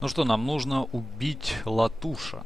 Ну что, нам нужно убить Латуша.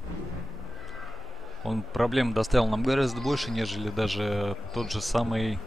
Он проблем доставил нам гораздо больше, нежели даже тот же самый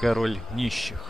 король нищих.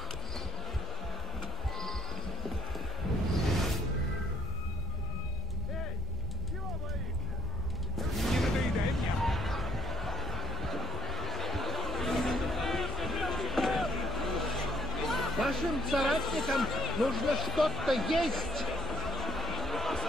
Вашим соратникам нужно что-то есть.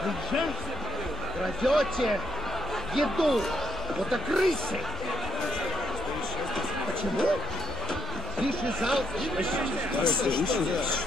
Вы же крадете еду. Вот это крысы. Почему? Из алчности.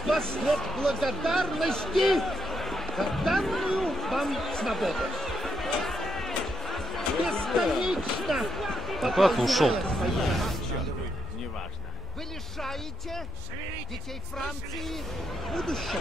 Вас нет благодарности за данную вам свободу. Бесконечно. куда ты ушел? свои вы лишаете детей Франции будущего.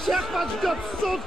Всех вас ждет суд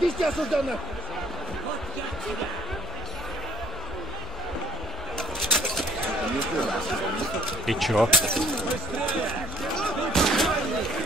везде осужденных. И чё?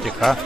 Тихо.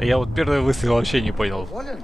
Я вот первый выстрел вообще не понял. Волен?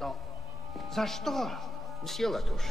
Но за что? Мсье Латуш,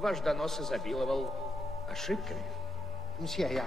ваш донос изобиловал ошибками. Мсье, я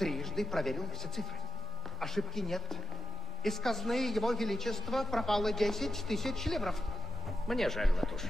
трижды проверил все цифры. Ошибки нет. Из казны Его Величества пропало 10 тысяч левров. Мне жаль, Латуш.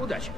Удачи.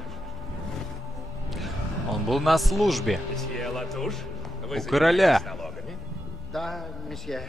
Он был на службе. Мсье Латуш, вы У короля. налогами? Да, месье.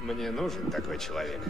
Мне нужен такой человек.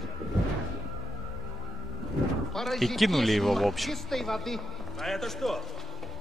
Паразитизм кинули его, в общем. Чистой воды. А это что?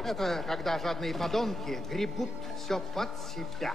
Это когда жадные подонки гребут все под себя.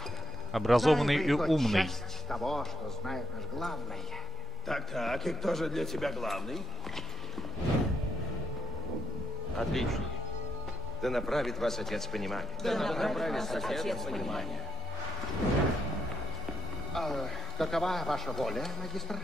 Образованный и умный. часть того, что знает наш главный. Так-так, и кто же для тебя главный? Отлично. Да направит вас отец понимания. А какова ваша воля, магистр?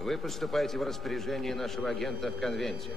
Вы поступаете в распоряжение нашего агента в конвенте.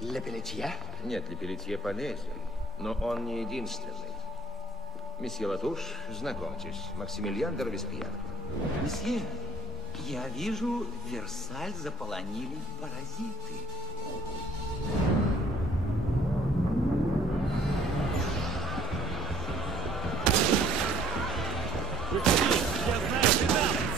Для Пелетье? Нет, Лепелетье полезен, но он не единственный. Месье Латуш, знакомьтесь, Максимилиан де Робеспьер. Месье, я вижу, Версаль заполонили паразиты.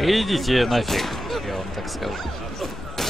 Идите нафиг, так скажу.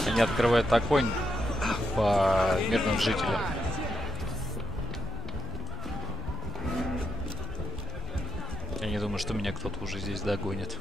Они открывают огонь по мирным жителям. Я не думаю, что меня кто-то уже здесь догонит.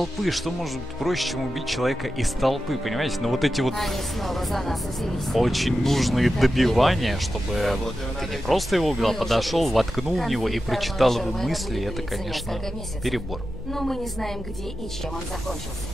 Толпы, что может быть проще, чем убить человека из толпы, понимаете? Но вот эти вот Они снова за нас взялись. очень нужные добивания, чтобы ты не просто его убил, а подошел, воткнул в него и прочитал его мысли, это, конечно, перебор. Но мы не знаем, где и чем он закончился.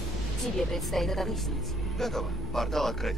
Тебе предстоит это выяснить. Готово. Портал открыт.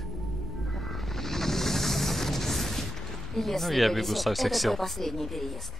Если Ну, я повезет, бегу со всех сил. последний переезд.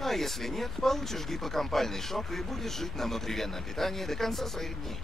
А если нет, получишь гипокомпальный шок и будешь жить на внутривенном питании до конца своих дней.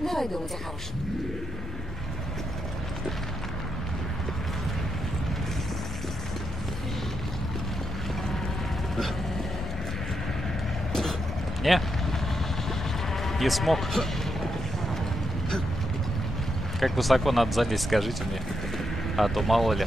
Давай думать о хорошем. Не? Не смог. Как высоко надо залезть, скажите мне. А то мало ли.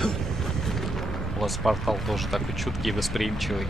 У вас портал тоже такой чуткий и восприимчивый.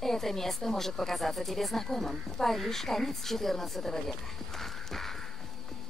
Это место может показаться тебе знакомым. Париж, конец 14 века.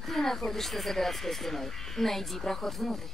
Ты находишься за городской стеной. Найди проход внутрь.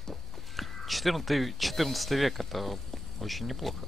14, 14 век это очень неплохо.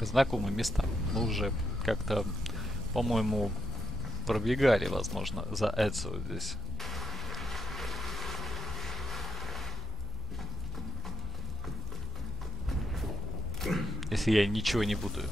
Знакомые места. Мы уже как-то По-моему, пробегали, возможно, за Эдсо здесь. Если я ничего не буду.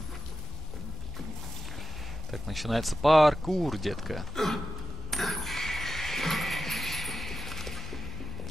Начинается паркур, детка.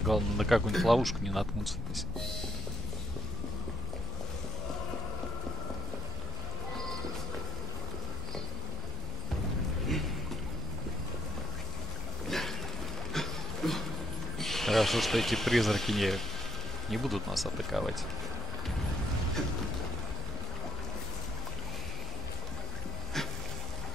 Главное, на какую-нибудь ловушку не наткнуться здесь. Хорошо, что эти призраки не, не будут нас атаковать.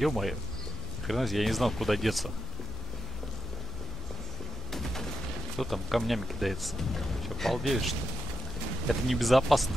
Ё-моё. Хрена я не знал, куда деться. Кто там камнями кидается? Че, балдеешь, что ли? Это небезопасно.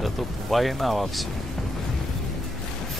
Да тут война вовсю.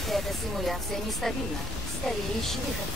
Эта симуляция нестабильна. Скорее ищи выход.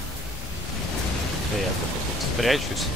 Да я только тут спрячусь.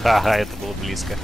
Ха-ха, это было близко.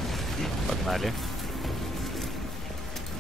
Погнали.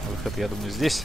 Выход, я думаю, здесь.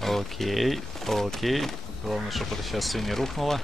Окей, окей. Главное, чтобы это сейчас все не рухнуло.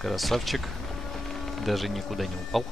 Красавчик. Даже никуда не упал.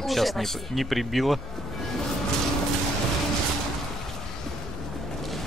Чтобы сейчас не, не прибило.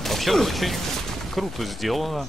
Вообще очень круто сделано.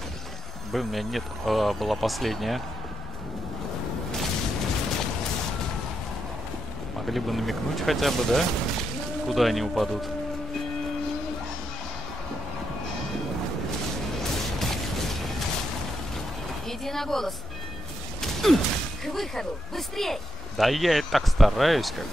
Блин, у меня нет, а, была последняя. Могли бы намекнуть хотя бы, да? Куда они упадут? Иди на голос. К выходу. Быстрей! Да я и так стараюсь, как бы.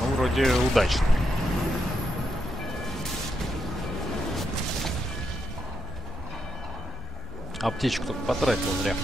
Ну, вроде удачно. Аптечку только потратил зря.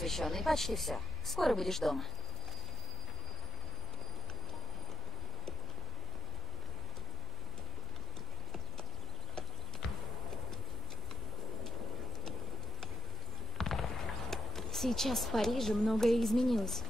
Ладно, посвященный, почти все. Скоро будешь дома. Сейчас в Париже многое изменилось.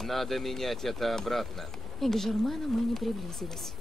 Надо менять это обратно. И к Жермену мы не приблизились.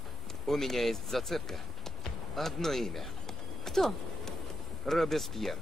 У меня есть зацепка. Одно имя. Кто? Робеспьер.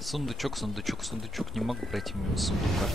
Сундучок, сундучок, сундучок. Не могу пройти мимо сундука.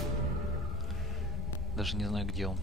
Даже не знаю, где он.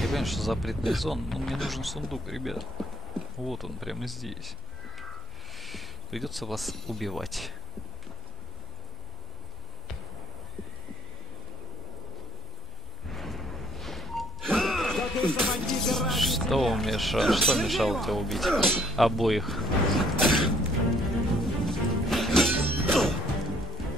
Я понимаю, что запретный зон, но мне нужен сундук, ребят. Вот он, прямо здесь. Придется вас убивать. Что мешало, что мешало тебя убить? Обоих.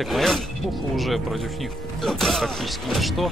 Так, моя пуха уже против них практически ничто.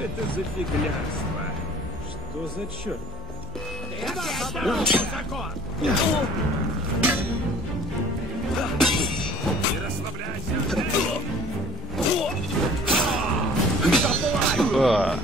Это за фиглярство. Что за черт? А.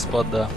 господа.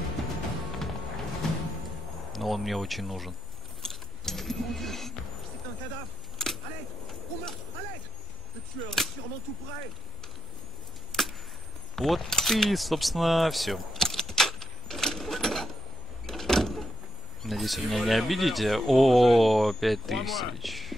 Но он мне очень нужен. Вот и, собственно, все. Надеюсь, вы меня не обидите. О, 5000.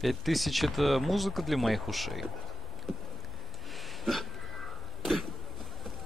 5000 это музыка для моих ушей.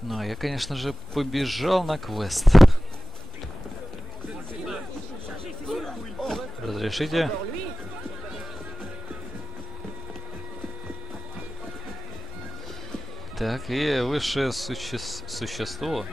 Ну, а я, конечно же, побежал на квест. Разрешите? Так, и высшее суще... существо.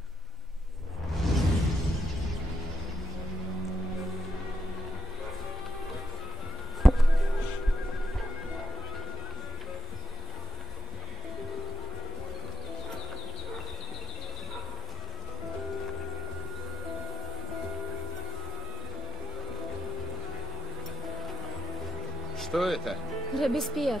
Что это? Робеспьер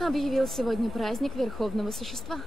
объявил сегодня праздник Верховного Существа.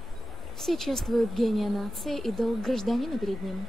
Все чествуют гения нации и долг гражданина перед ним.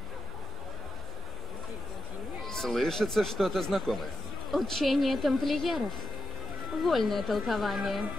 Слышится что-то знакомое. Учение тамплиеров. Вольное толкование.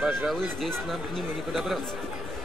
Пожалуй, здесь нам к нему не подобраться.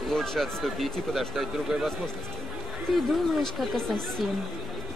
Лучше отступить и подождать другой возможности. Ты думаешь, как ассасин.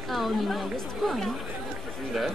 А у меня есть план. Да?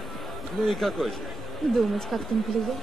Ну и какой же? Думать, как тамплиер.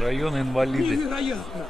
Район инвалиды. Невероятно!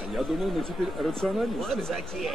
А я думал, мы теперь рационалисты. Вот затея.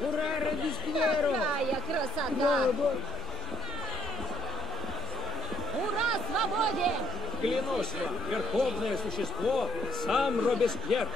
Ура, Робеспьеру! Какая красота! Ура, свободе! Клянусь вам, верховное существо, сам Робеспьер.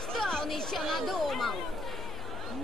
Что он еще надумал?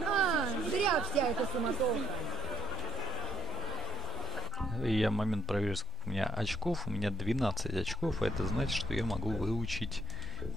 А, зря вся эта суматоха. Я момент проверю, сколько у меня очков. У меня 12 очков, а это значит, что я могу выучить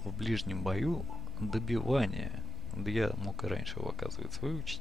в ближнем бою добивание. Да я мог и раньше его, оказывается, выучить.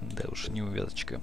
Да уж, неувязочка.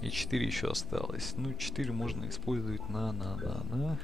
И 4 еще осталось. Ну, 4 можно использовать на, на, на, на.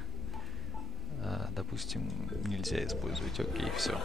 А, допустим, нельзя использовать. Окей, все.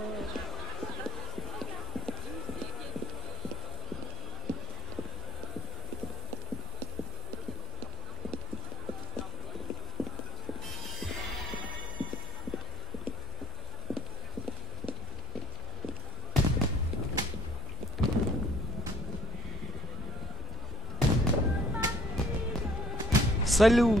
Салют!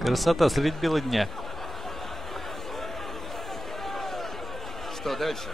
Красота средь бела дня. Что дальше?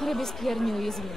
Робеспьер неуязвим.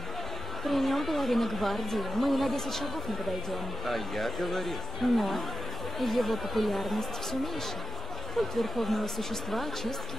При нем половина гвардии. Мы на 10 шагов не подойдем. А я говорил. Но его популярность все меньше. Культ верховного существа, очистки.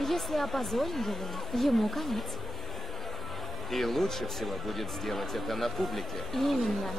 Если опозорим его, ему конец. И лучше всего будет сделать это на публике. Именно.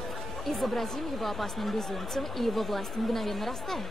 Изобразим его опасным безумцем, и его власть мгновенно растает.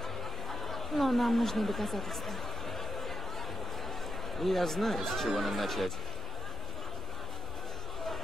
Но нам нужны доказательства. Я знаю, с чего нам начать.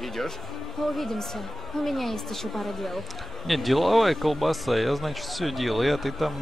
Идешь? Увидимся. У меня есть еще пара дел. Нет, деловая колбаса, я, значит, все делаю, а ты там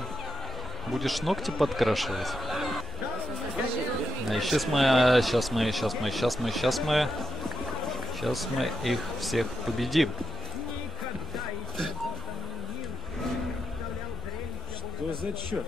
будешь ногти подкрашивать. А сейчас мы, сейчас мы, сейчас мы, сейчас мы, сейчас мы, сейчас мы их всех победим. Что за черт?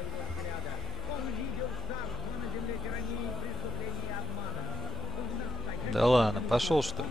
Да ладно, пошел что ли?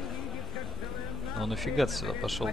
Ну нафига ты сюда пошел?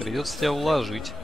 Придется тебя уложить.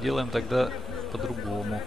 Делаем тогда по-другому.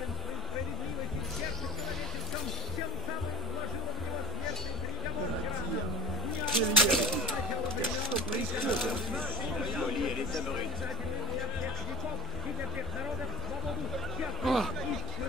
О,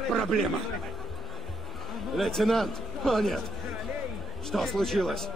проблема. Лейтенант! О, нет! Что случилось?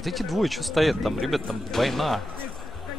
Вот эти двое что стоят там, ребят, там война.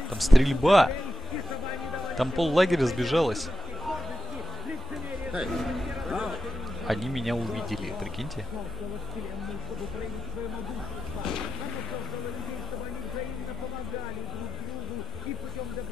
Там стрельба. Там пол лагеря сбежалось. Они меня увидели, прикиньте.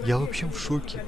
Я вообще в шоке.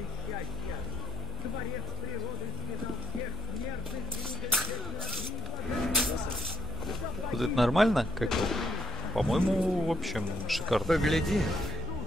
Вот это нормально? Как По-моему, в общем, шикарно. Погляди.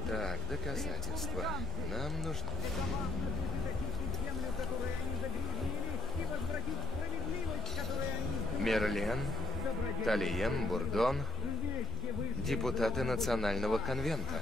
Так, доказательства. Нам нужно... Мерлен, Талиен, Бурдон, депутаты Национального конвента.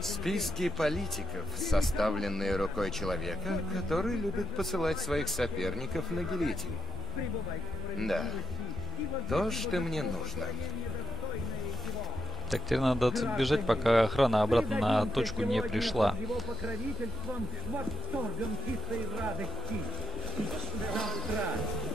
Списки политиков, составленные рукой человека, который любит посылать своих соперников на гильотин. Да, то, что мне нужно. Так, теперь надо отсюда бежать, пока охрана обратно на точку не пришла.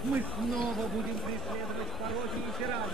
Мы снова будем преследовать пороки и тиранов.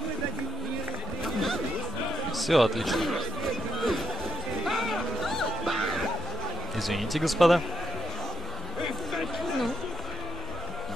Мы дадим мир и Все отлично. Извините, господа. Ну,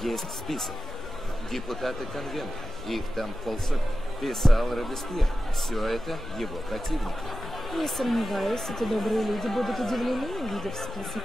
Есть список. Депутаты конвента. Их там полсотни. Писал Робеспьер. Все это его противники. не сомневаюсь, эти добрые люди будут удивлены, увидев список.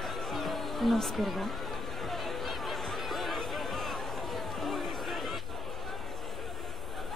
Но сперва...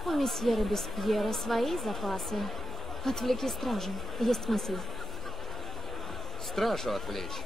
У месье Робеспьера свои запасы. Отвлеки стражу. Есть мысль. Стражу отвлечь.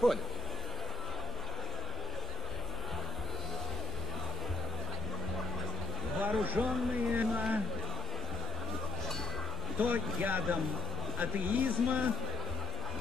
Понял. Вооруженные на то ядом атеизма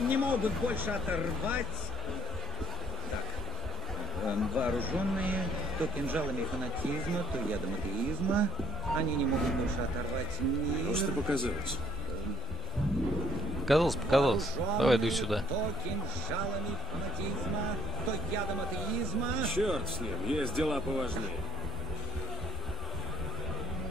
не могут больше оторвать. Так. Эм, Вооруженные то кинжалами фанатизма, то ядом атеизма. Они не могут больше оторвать мир. Просто показалось. Показалось, показалось. Давай, иди сюда. То кинжалами фанатизма, то ядом атеизма. Черт с ним, есть дела поважнее.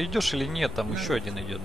Ты идешь или нет? Там еще один идет.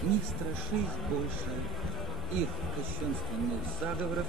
Не страшись больше их кощунственных заговоров.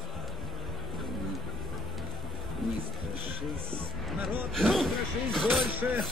Не страшись. Народ, не страшись больше.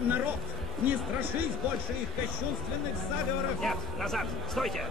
Народ, не страшись больше их кощунственных заговоров. Нет, назад, стойте.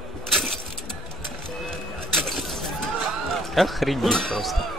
Охренеть просто.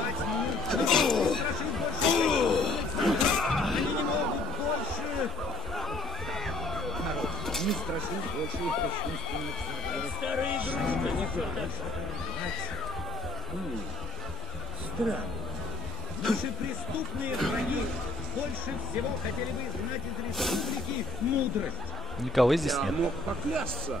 Мудрость. Никого здесь Я нет. мог поклясться.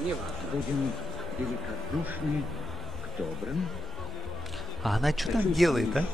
Не важно. Будем великодушны к добрым. А она что там делает, а?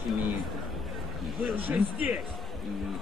Был же здесь. и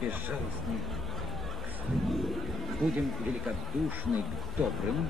безжалостны. Будем великодушны к добрым.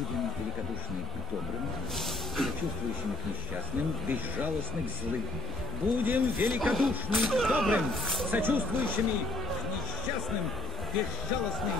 Так. Будем великодушны к добрым, сочувствующим к несчастным, безжалостны к злым. Будем великодушны к добрым, сочувствующими к несчастным, безжалостны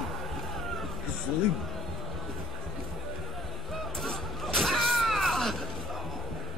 к злым.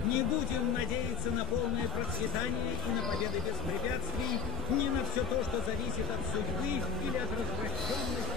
Не будем надеяться на полное процветание и на победы без препятствий, ни на все то, что зависит от судьбы или от развращенности.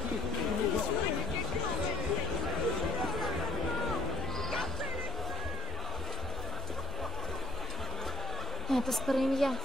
Это Спаримья.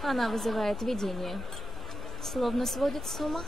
Она вызывает видение. Словно сводит с ума.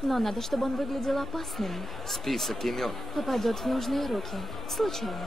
Но надо, чтобы он выглядел опасным. Список имен. Попадет в нужные руки. Случайно.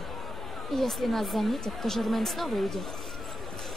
Если нас заметят, то Жермен снова уйдет.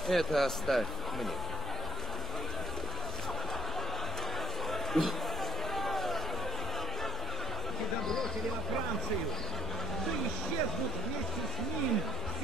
Это оставь мне. Тебя бросили во Францию. Да исчезнут вместе с ним все преступления и все несчастья мира.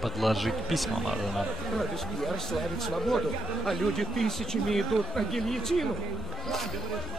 Подложить письма надо нам. Робеспьер славит свободу, а люди тысячами идут на гильотину.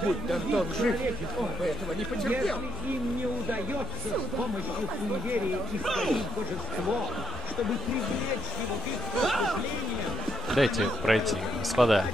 Будь Д'Антон жив, он бы этого не потерпел. Если им не удается с помощью суеверия исказить божество, чтобы привлечь его к их преступлениям, Дайте пройти, господа.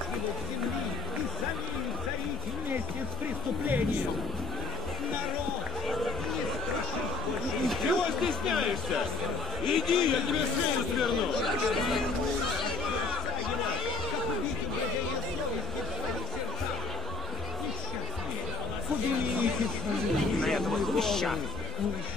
и самим царить вместе с преступлением. Народ. Чего стесняешься? Иди, я тебе шею сверну. на этого хлыща.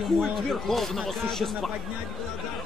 Культ верховного существа. Поднять глаза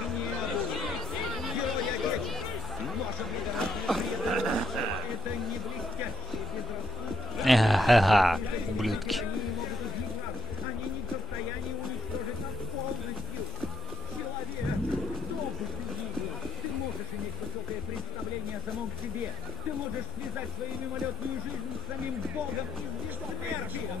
связать свою мимолетную жизнь с самим Богом и бессмертием.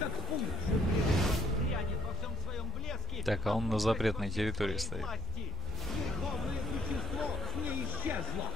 Так пусть же грянет во всем своем блеске. Так, а он на запретной территории стоит. Верховное существо не исчезло.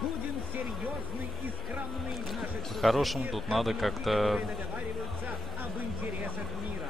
Будем серьезны и скромны в наших По-хорошему тут надо как-то... договариваются об интересах мира.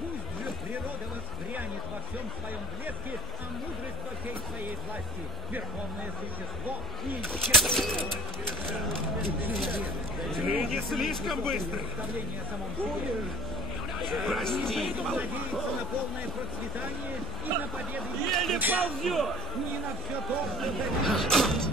Пусть же природа воспрянет во всем своем блеске, а мудрость во всей своей власти. Верховное существо исчезло. Ты не слишком быстрый. Представление о самом себе. Прости. Надеяться на полное процветание и на победу. Еле ползешь. Не на все то, что зависит.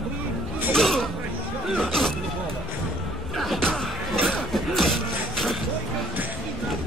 Вы не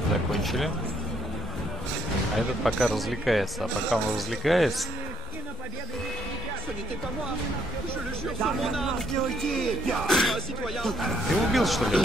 Закончили. А этот пока развлекается. А пока он развлекается, Ты убил, что ли?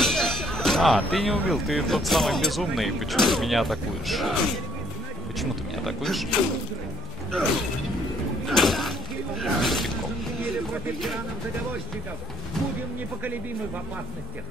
А, ты не убил, ты тот самый безумный. Почему ты меня атакуешь? Почему ты меня атакуешь? Будем непоколебимы в опасностях.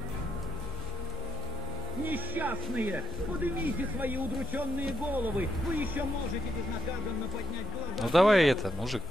Несчастные, поднимите свои удрученные головы. Вы еще можете безнаказанно поднять глаза. Ну давай это, мужик.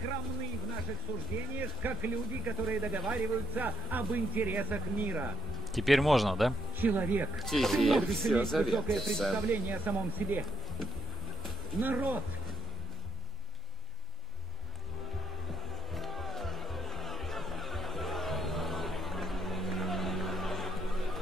скромны в наших суждениях, как люди, которые договариваются об интересах мира. Теперь можно, да? Человек, Теперь завертится. высокое представление о самом себе. Народ,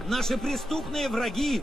Наши преступные враги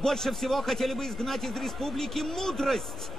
больше всего хотели бы изгнать из республики мудрость.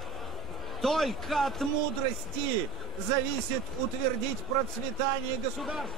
Только от мудрости зависит утвердить процветание государств.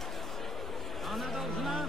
Она должна...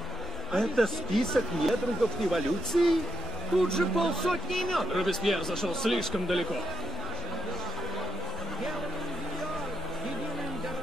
Это список недругов революции? Тут же полсотни имен. Робеспьер зашел слишком далеко.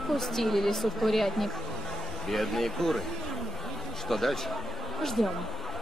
Пустили лесу в курятник. Бедные куры. Что дальше? Ждем.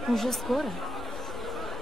Уже скоро.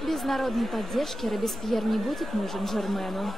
Без народной поддержки Робеспьер не будет нужен Жермену.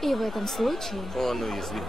И в этом случае Он уязвим.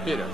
Вперед.